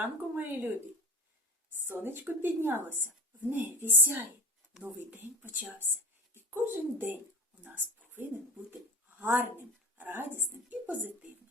ранку, мої любі. Сонечко піднялося, в небі сяє. Новий день почався. І кожен день у нас повинен бути гарним, радісним і позитивним.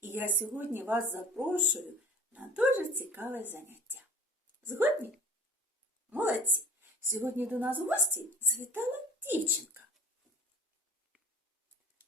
І я сьогодні вас запрошую на дуже цікаве заняття. Згодні? Молодці! Сьогодні до нас в гості завітала дівчинка.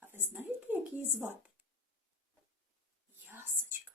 А ви знаєте, як її звати? Ясочка.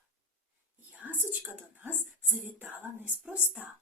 Ясочка до нас завітала неспроста.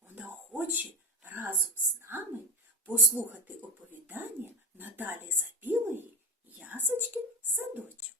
Вона хоче разом з нами послухати оповідання Наталі Забілої Ясочки садочок.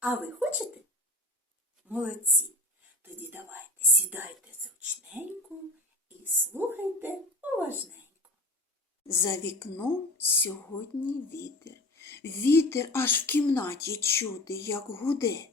А ви хочете? Молодці. Тоді давайте сідайте зручненько і слухайте уважненько. За вікном сьогодні вітер. Вітер аж в кімнаті чути, як гуде.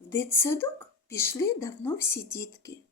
В дитсадок пішли давно всі дітки,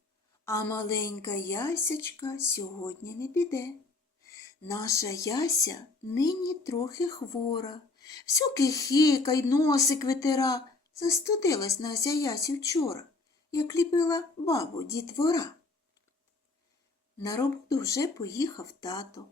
а маленька ясячка сьогодні не піде. Наша яся нині трохи хвора, всюки хика й носик витира. Застудилась Нася ясі вчора, як ліпила бабу дітвора. На роботу вже поїхав тато.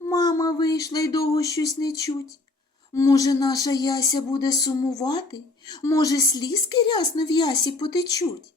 Мама вийшла й довго щось не чуть. Може, наша яся буде сумувати? Може, слізки рясно в ясі потечуть?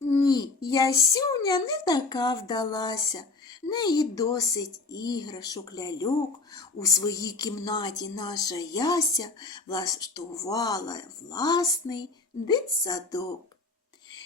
Ні, ясюня не така вдалася. Неї досить іграшок ляльок. У своїй кімнаті наша яся влаштувала власний дитсадок.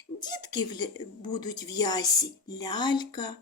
Дітки будуть в ясі лялька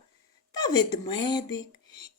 та ведмедик,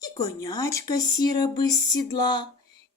і конячка сіра без сідла,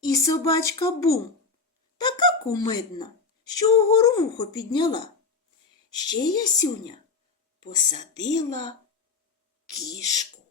і собачка бум, така кумедна, що у горовухо підняла. Ще ясюня посадила кішку,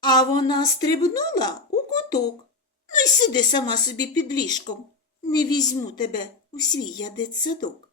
а вона стрибнула у куток. Ну й сиди сама собі під ліжком. Не візьму тебе у свій я дитсадок.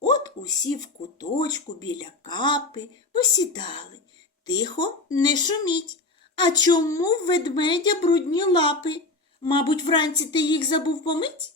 От усі в куточку біля капи посідали. Тихо, не шуміть. А чому в ведмедя брудні лапи? Мабуть, вранці ти їх забув помить?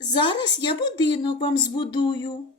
Зараз я будинок вам збудую.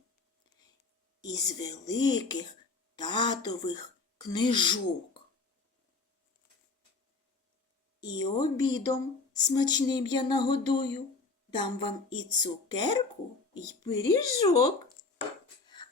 Із великих татових книжок. І обідом смачним я нагодую. Дам вам і цукерку, і пиріжок.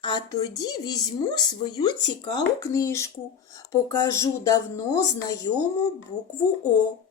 А тоді візьму свою цікаву книжку, покажу давно знайому букву О.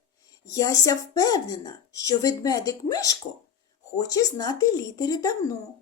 Яся впевнена, що ведмедик Мишко хоче знати літери давно.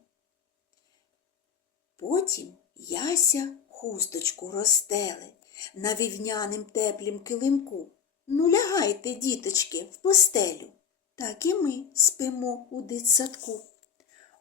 Потім Яся хусточку розстеле на вівняним теплім килимку. Ну, лягайте, діточки, в постелю. Так і ми спимо у дитсадку.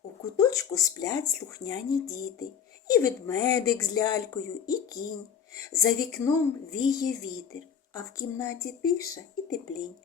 У куточку сплять слухняні діти, і ведмедик з лялькою, і кінь. За вікном віє вітер, а в кімнаті тиша і теплінь.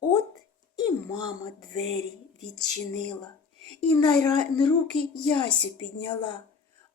От і мама двері відчинила, і на руки Ясю підняла.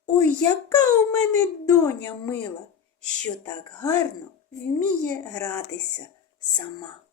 Ой, яка у мене доня мила, що так гарно вміє гратися сама.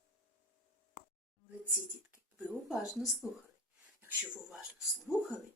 Молодці, дітки, ви уважно слухали. Якщо ви уважно слухали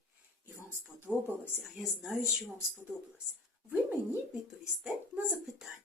і вам сподобалося, а я знаю, що вам сподобалося, ви мені відповісте на запитання.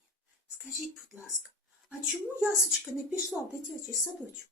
Скажіть, будь ласка, а чому ясочка не пішла в дитячий садочок?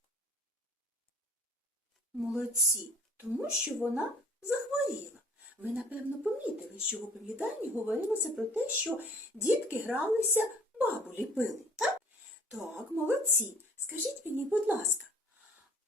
Молодці, тому що вона захворіла. Ви, напевно, помітили, що в оповіданні говорилося про те, що дітки гралися, бабу ліпили, так? Так, молодці. Скажіть мені, будь ласка,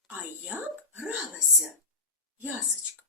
а як гралася ясочка?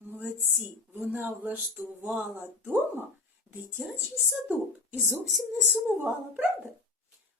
Молодці, вона влаштувала дома дитячий садок і зовсім не сумувала, правда?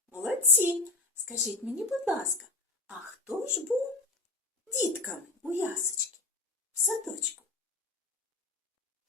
Молодці. Скажіть мені, будь ласка, а хто ж був дітками у ясочки в садочку?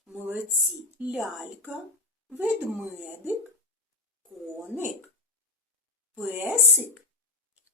Молодці, лялька, ведмедик, коник, песик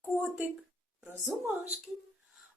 котик, розумашки.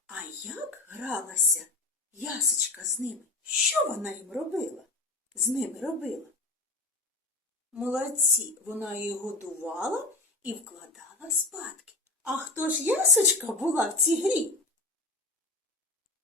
А як гралася ясочка з ними? Що вона їм робила? З ними робила? Молодці, вона їх годувала і вкладала спадки. А хто ж ясочка була в цій грі?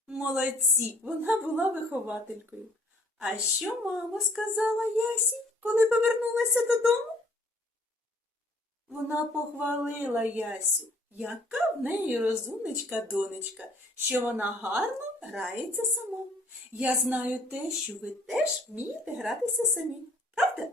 Молодці, вона була вихователькою. А що мама сказала Ясі, коли повернулася додому? Вона похвалила Ясю, яка в неї розумничка донечка, що вона гарно грається сама. Я знаю те, що ви теж вмієте гратися самі. Правда?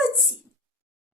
Молодці!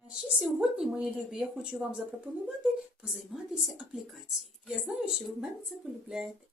А ще сьогодні, мої любі, я хочу вам запропонувати позайматися аплікацією. Я знаю, що ви в мене це полюбляєте.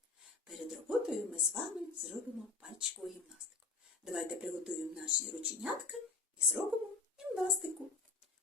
Перед роботою ми з вами зробимо пальчикову гімнастику. Давайте приготуємо наші рученятка і зробимо гімнастику.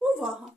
Увага!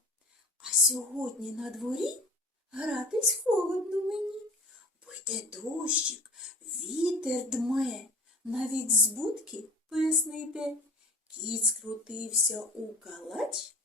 А сьогодні на дворі гратись холодно мені, бо дощик, вітер дме, навіть з будки пес не йде. Кіт скрутився у калач,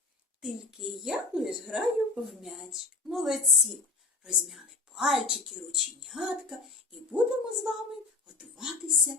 тільки я лиш граю в м'яч. Молодці! Розмяли пальчики, рученятка і будемо з вами готуватися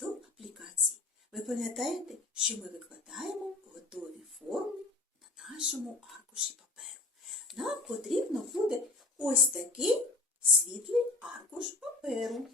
до аплікації. Ви пам'ятаєте, що ми викладаємо готові форми на нашому аркуші паперу. Нам потрібно буде ось такий світлий аркуш паперу.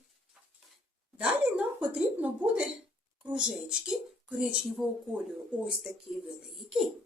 Далі нам потрібно буде кружечки коричневого кольору, ось такий великий,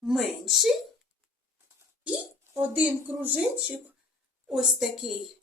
менший і один кружечок ось такий.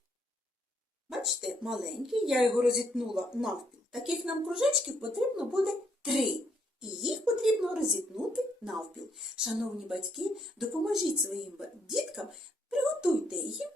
Бачите, маленький, я його розітнула навпіл. Таких нам кружечків потрібно буде три. І їх потрібно розітнути навпіл. Шановні батьки, допоможіть своїм діткам, приготуйте їм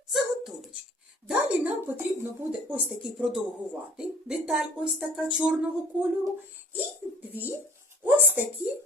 потрібно буде ось такий продовгуватий деталь, ось така чорного кольору, і дві ось такі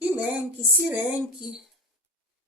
біленькі, сіренькі,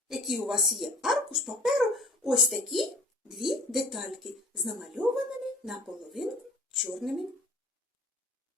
які у вас є аркуш паперу, ось такі дві детальки з намальованими наполовинку чорними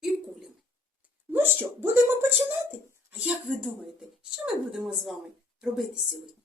і кулями. Ну що, будемо починати? А як ви думаєте, що ми будемо з вами робити сьогодні?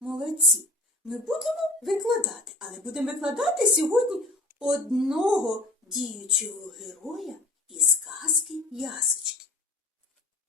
Молодці! Ми будемо викладати, але будемо викладати сьогодні одного діючого героя із казки Ясочки.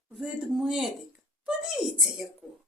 Ведмедика. Подивіться якого.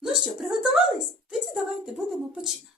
Ну що, приготувались? Тоді давайте будемо починати.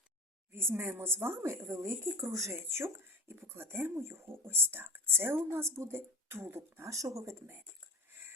Візьмемо з вами великий кружечок і покладемо його ось так. Це у нас буде тулуб нашого ведмедика.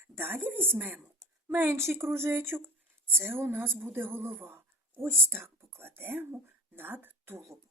Далі візьмемо менший кружечок. Це у нас буде голова. Ось так покладемо над тулубом.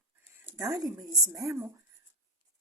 Далі ми візьмемо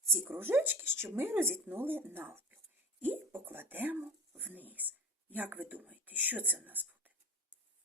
ці кружечки, що ми розітнули навпіл, і покладемо вниз. Як ви думаєте, що це в нас буде?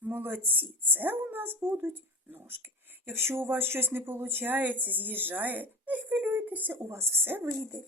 Молодці, це у нас будуть ножки. Якщо у вас щось не виходить, з'їжджає, не хвилюйтеся, у вас все вийде.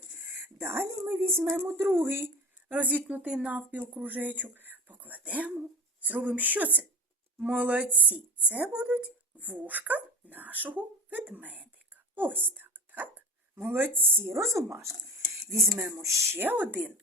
Далі ми візьмемо другий розітнутий навпіл кружечок, покладемо, зробимо що це? Молодці, це будуть вушка нашого ведмедика. Ось так, так? Молодці, розумашки. Візьмемо ще один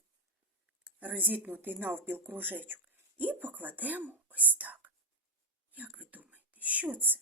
розітнутий навпіл кружечок і покладемо ось так. Як ви думаєте, що це?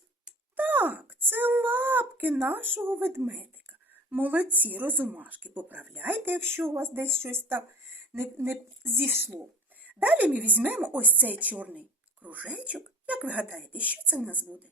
Так, це лапки нашого ведмедика. Молодці, розумашки, поправляйте, якщо у вас десь щось там не, не зійшло. Далі ми візьмемо ось цей чорний кружечок. Як ви гадаєте, що це в нас буде?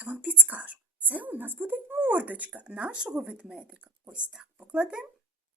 Я вам підскажу. Це у нас буде мордочка нашого ведмедика. Ось так покладемо.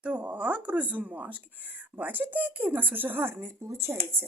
Так, розумашки. Бачите, який в нас уже гарний виходить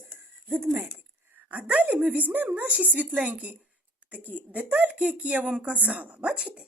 ведмедик. А далі ми візьмемо наші світленькі такі детальки, які я вам казала. Бачите?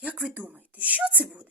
Як ви думаєте, що це буде?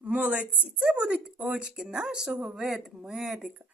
Молодці, це будуть очки нашого ведмедика.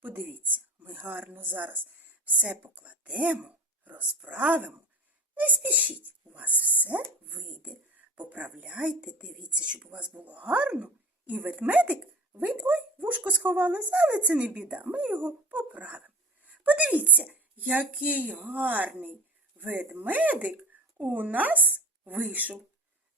Подивіться, ми гарно зараз все покладемо, розправимо. Не спішіть, у вас все вийде. Поправляйте, дивіться, щоб у вас було гарно. І ведмедик, ви ой, вушко сховалось, але це не біда. Ми його поправимо. Подивіться, який гарний ведмедик у нас вийшов.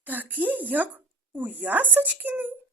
Такий, як у ясочкиний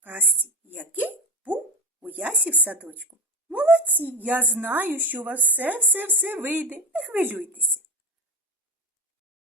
казці, який був у ясі в садочку. Молодці, я знаю, що у вас все-все-все вийде. Не хвилюйтеся.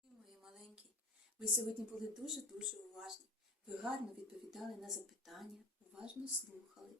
Мої маленькі, ви сьогодні були дуже-дуже уважні. Ви гарно відповідали на запитання, уважно слухали.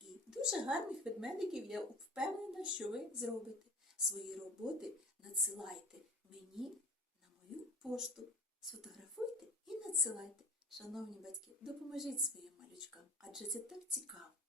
І дуже гарних ведмедиків я впевнена, що ви зробите. Свої роботи надсилайте мені на мою пошту. Сфотографуйте і надсилайте. Шановні батьки, допоможіть своїм малючкам, адже це так цікаво.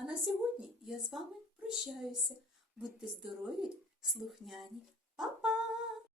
А на сьогодні я з вами прощаюся. Будьте здорові, слухняні. Па-па!